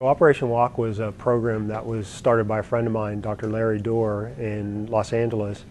Operation Walk was a program that was started by a friend of mine, Dr. Larry Dorr, in Los Angeles,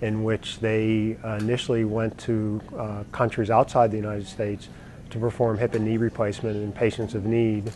in which they initially went to uh, countries outside the United States to perform hip and knee replacement in patients of need.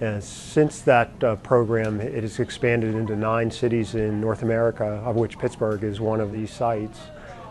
And since that uh, program, it has expanded into nine cities in North America, of which Pittsburgh is one of these sites.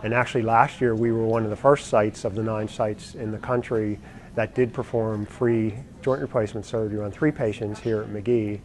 And actually, last year we were one of the first sites of the nine sites in the country that did perform free joint replacement surgery on three patients here at Magee.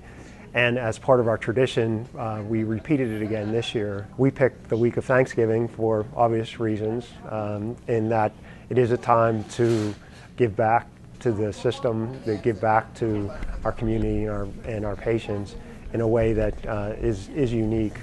And as part of our tradition, uh, we repeated it again this year. We picked the week of Thanksgiving for obvious reasons, um, in that it is a time to give back to the system, to give back to our community and our, and our patients in a way that uh, is is unique.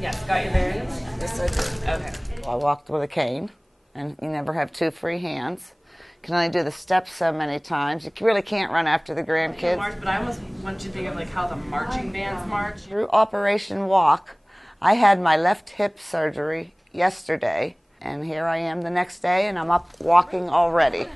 Yes, got your bearings? Yes, I did. Okay. I walked with a cane, and you never have two free hands can only do the steps so many times. You really can't run after the grandkids. March, but I almost want you to think of like how the marching bands march. Through Operation Walk, I had my left hip surgery yesterday, and here I am the next day, and I'm up walking already.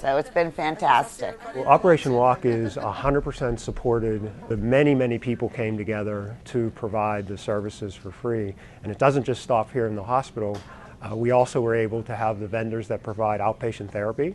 So it's been fantastic. Well, Operation Walk is 100% supported. Many, many people came together to provide the services for free. And it doesn't just stop here in the hospital. Uh, we also were able to have the vendors that provide outpatient therapy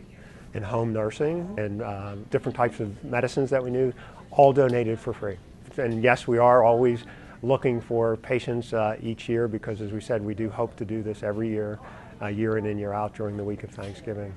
and home nursing and uh, different types of medicines that we knew, all donated for free. And yes, we are always looking for patients uh, each year because, as we said, we do hope to do this every year, uh, year in and year out during the week of Thanksgiving.